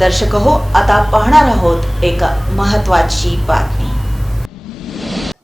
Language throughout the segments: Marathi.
दर्शक हो आता पाहणार आहोत एक महत्वाची बातमी.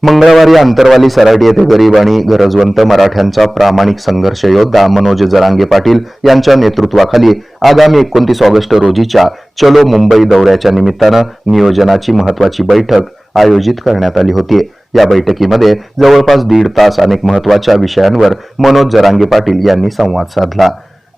मंगळवारी आंतरवाली सराटी येथे गरीब आणि गरजवंत मराठ्यांचा प्रामाणिक संघर्ष योद्धा मनोज जरांगे पाटील यांच्या नेतृत्वाखाली आगामी एकोणतीस ऑगस्ट रोजीच्या चलो मुंबई दौऱ्याच्या निमित्तानं नियोजनाची महत्वाची बैठक आयोजित करण्यात आली होती. या बैठकीमध्ये जवळपास दीड तास अनेक महत्त्वाच्या विषयांवर मनोज जरांगे पाटील यांनी संवाद साधला.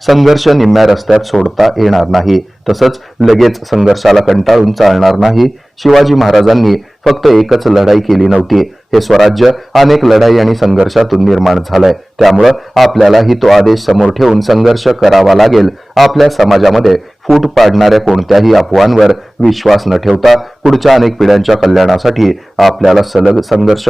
संघर्ष निम्म्या रस्त्यात सोडता येणार नाही. तसंच लगेच संघर्षाला कंटाळून चालणार नाही. शिवाजी महाराजांनी फक्त एकच लढाई केली नव्हती. हे स्वराज्य अनेक लढाई आणि संघर्षातून निर्माण झालंय. त्यामुळं आपल्यालाही तो आदेश समोर ठेवून संघर्ष करावा लागेल. आपल्या समाजामध्ये फूट पाडणाऱ्या कोणत्याही अफवांवर विश्वास न ठेवता पुढच्या अनेक पिढ्यांच्या कल्याणासाठी आपल्याला सलग संघर्ष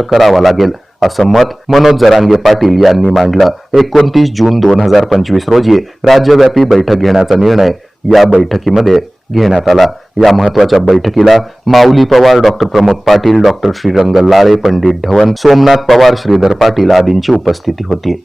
करावा लागेल. असं मत मनोज जरांगे पाटील यांनी मांडलं. एकोणतीस जून दोन हजार पंचवीस रोजी राज्यव्यापी बैठक घेण्याचा निर्णय या बैठकीमध्ये घेण्यात आला. या महत्त्वाच्या बैठकीला माऊली पवार डॉक्टर प्रमोद पाटील डॉक्टर श्रीरंग लाळे पंडित ढवन सोमनाथ पवार श्रीधर पाटील आदींची उपस्थिती होती.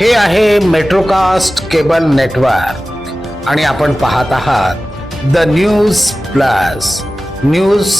हे आहे मेट्रोकास्ट केबल नेटवर्क आणि आपण पाहत आहात the news plus. News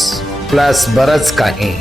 plus बरच काही.